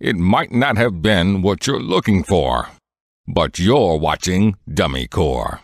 it might not have been what you're looking for. But you're watching Dummy Corps.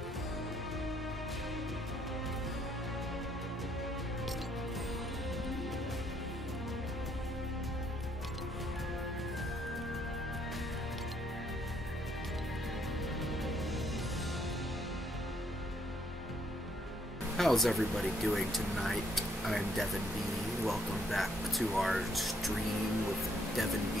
How's everybody doing tonight? I'm Devann B. Welcome back to our stream with Devann B.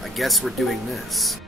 I guess we're doing this.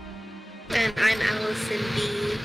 And I'm Allison B.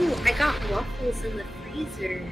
Ooh, I got waffles in the freezer.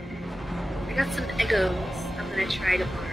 I got some Eggos I'm gonna try tomorrow.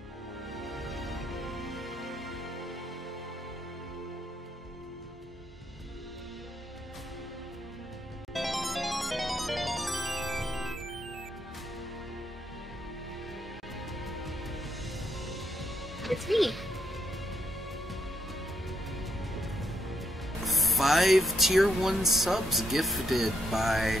Tier one subs gifted by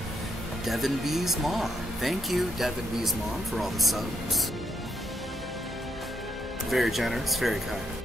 Devann B's mom. Thank you, Devann B's mom, for all the subs. Very generous, very kind.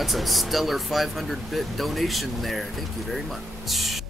That's a stellar 500 bit donation there. Thank you very much.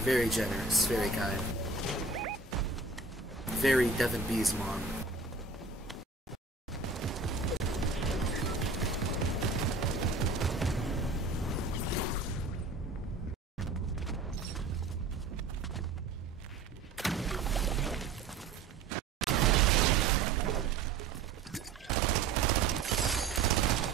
Very generous, very kind. Very Devann B's mom.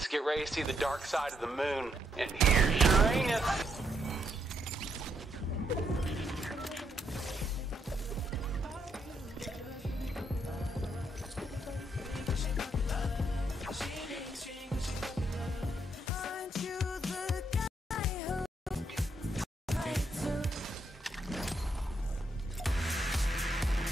Guardians, get ready to see the dark side of the moon.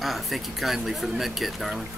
Ah, thank you kindly for the med kit, darling.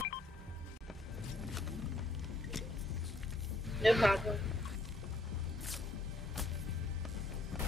No problem.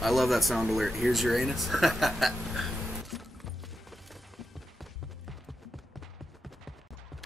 I love that sound alert. Here's your anus.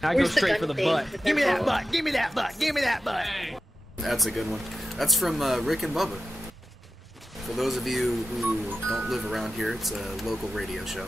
I go Where's the straight gun for the thing butt. Give me that butt. Give me that butt. Give me that butt. That's a good one. That's from uh, Rick and Bubba. For those of you who don't live around here, it's a local radio show.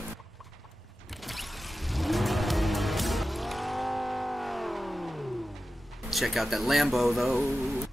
Check out that Lambo, though.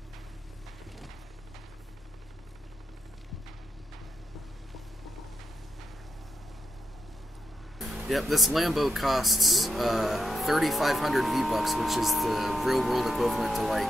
Yep, this Lambo costs uh, 3,500 V-Bucks, which is the real world equivalent to like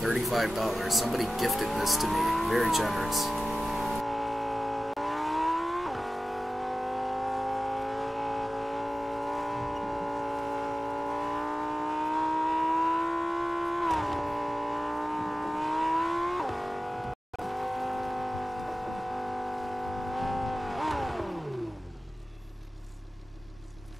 $35. Somebody gifted this to me. Very generous.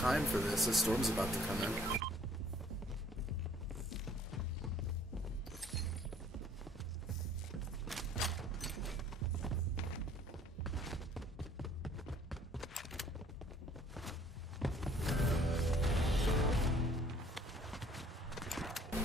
Time for this. The storm's about to come in.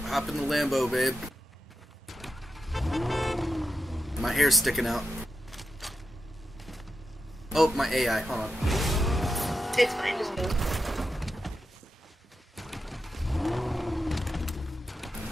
Hop in the Lambo, babe. My hair's sticking out. Oh, my AI, hold on. It's fine, just go.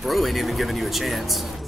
Bro ain't even giving you a chance.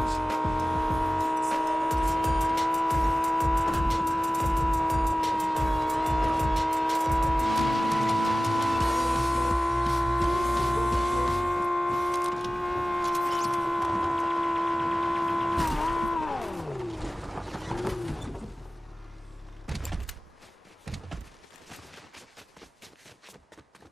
Oh,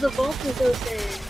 the vault is open.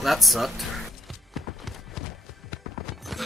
Well, that sucked.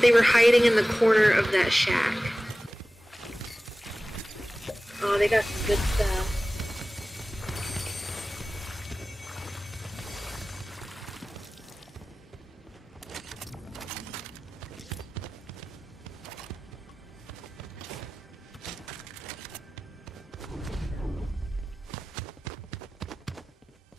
They were hiding in the corner of that shack. Oh, they got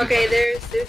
Okay, there's there's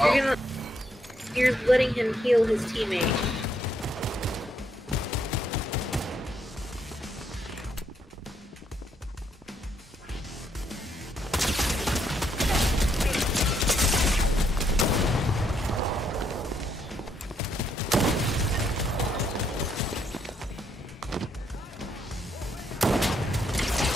Oh. You're gonna you're letting him heal his teammate.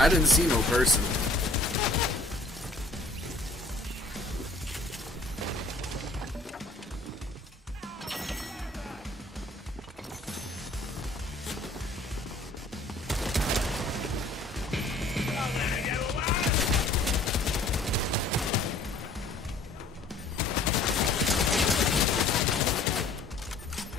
I didn't see no person.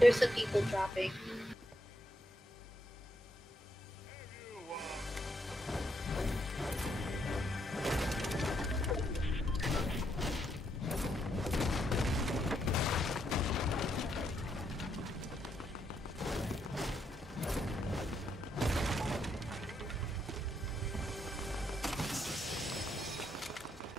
There's some people dropping.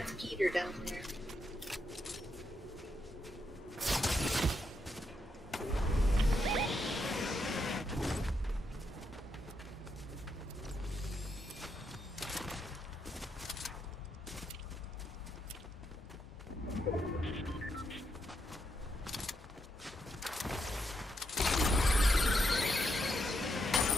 That's Peter down there.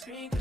screen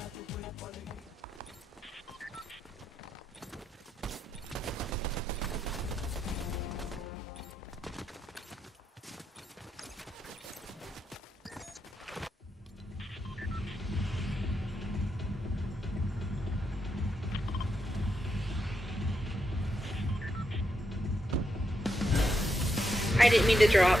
I didn't mean to drop.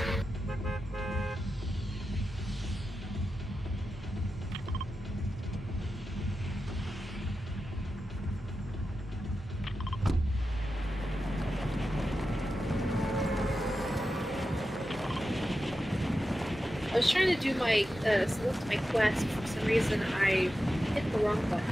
I was trying to do my uh, select my quest. For some reason, I hit the wrong button.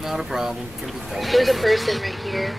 Not a problem. Can be dealt There's a person right here.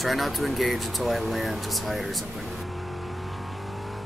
Try not to engage until I land. Just hide or something.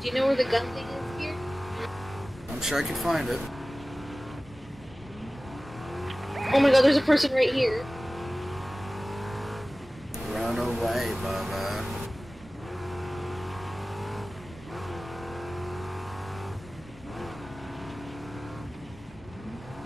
Do you know where the gun thing is here? I'm sure I can find it. Oh my god, there's a person right here. Run away, Bubba.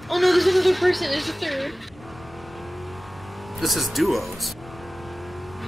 Oh no, there's another person. There's a third. This is duos.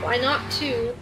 Why not two?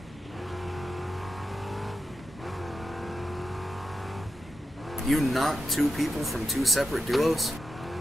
You knocked two people from two separate duos?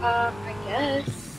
Uh, I guess.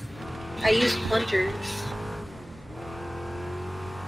I used hunters.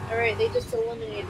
Alright, they just eliminated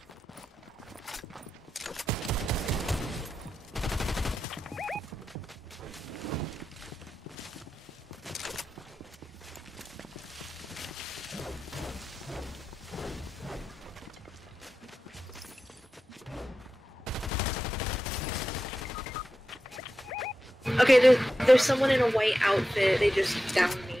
Okay, there's, there's someone in a white outfit. They just downed me.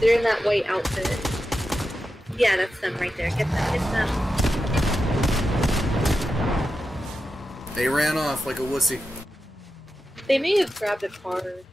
They're in that white outfit. Yeah, that's them right there. Get them, get them. They ran off like a wussy. They may have grabbed a card.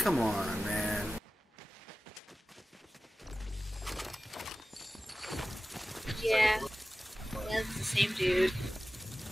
come on, man. Yeah. That's the same dude.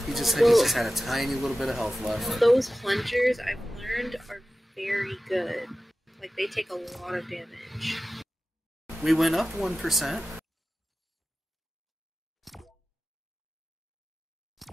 He just, well, he just had a tiny little bit of health left. Those plungers, I've learned, are very good. Like, they take a lot of damage. We went up 1%.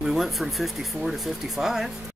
We went from 54 to 55.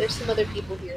There's some other people here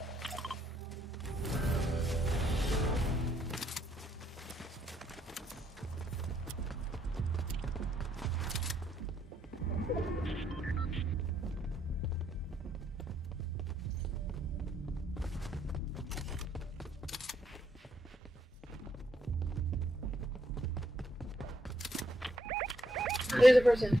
There's a person.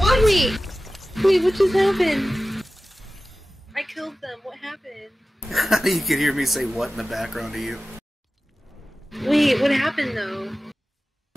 Oh, wait! Wait, what just happened? I killed them. What happened? you could hear me say what in the background to you. Wait, what happened though?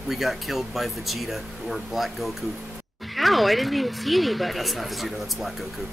We got killed by Vegeta, or Black Goku. How? I didn't even see anybody. That's not Vegeta, that's Black Goku.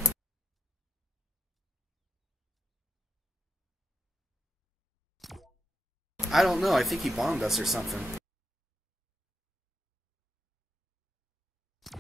I don't know, I think he bombed us or something.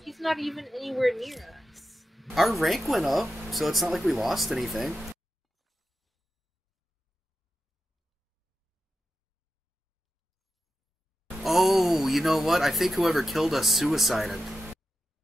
He's not even anywhere near us. Our rank went up, so it's not like we lost anything. Oh, you know what? I think whoever killed us suicided.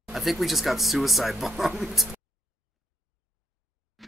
I think we just got suicide bombed.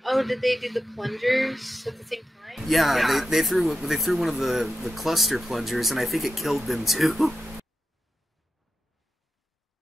Oh, did they do the plungers at the same time? Yeah, They, they threw they threw one of the, the cluster plungers, and I think it killed them too.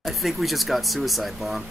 I think we just got suicide bombed.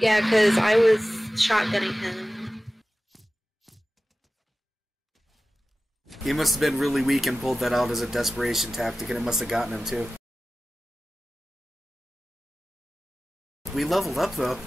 Yeah, because I was shotgunning him. He must have been really weak and pulled that out as a desperation tactic, and it must have gotten him too. We leveled up though.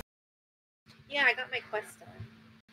Yeah, I got my quest done.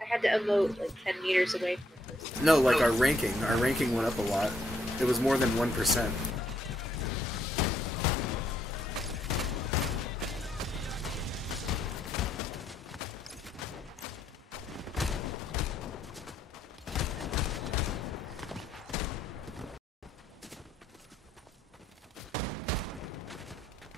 I had to emote like 10 meters away from the person. No, like our ranking. Our ranking went up a lot. It was more than 1%.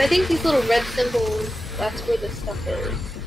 I think these little red symbols, that's where the stuff is.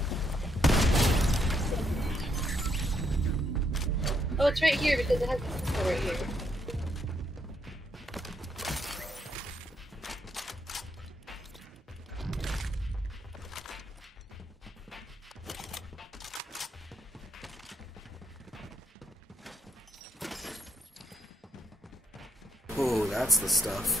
That's the stuff.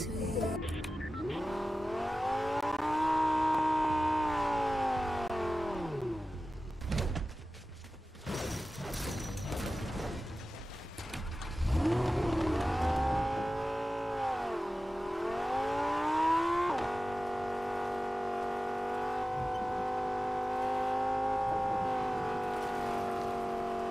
That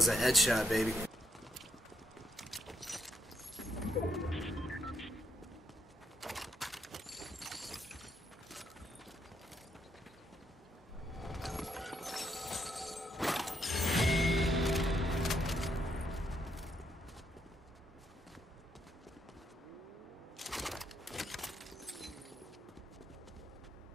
was a headshot, baby.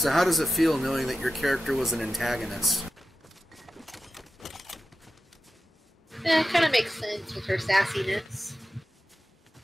So how does it feel knowing that your character was an antagonist? Yeah, it kind of makes sense with her sassiness.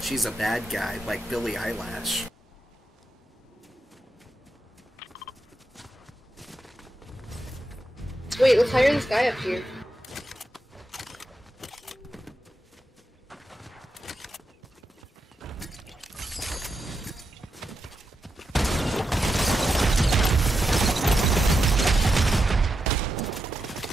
She's a bad guy, like Billie Eilish. Wait, let's hire this guy up here.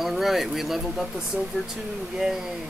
Alright, we leveled up the silver too, yay!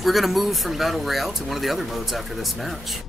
Alright, we're gonna move from Battle Royale to one of the other modes after this match.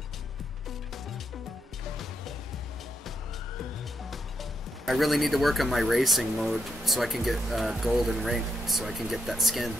I really need to work on my racing mode so I can get uh, gold and rank, so I can get that skin.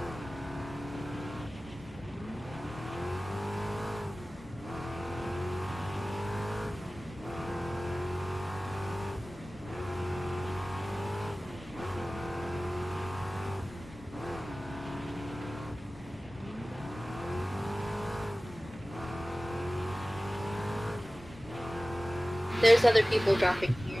There's other people dropping here.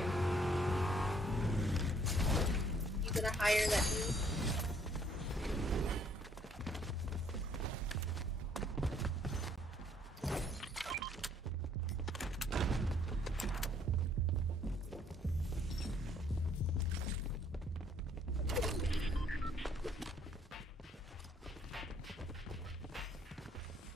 You gonna hire that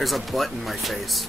There's a butt in my face.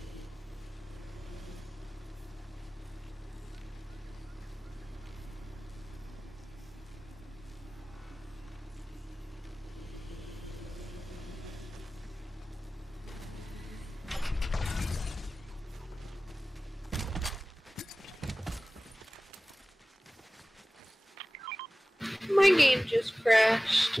My game just crashed.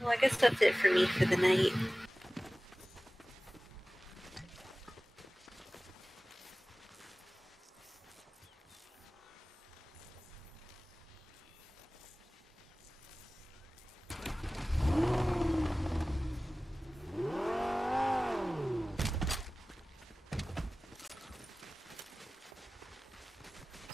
Well, I guess that's it for me for the night.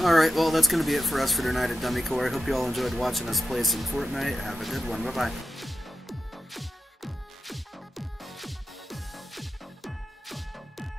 Alright, well, that's going to be it for us for tonight at Dummy Corps. I hope you all enjoyed watching us play some Fortnite. Have a good one. Bye bye.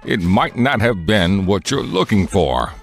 It might not have been what you're looking for,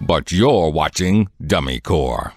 but you're watching Dummy Corps.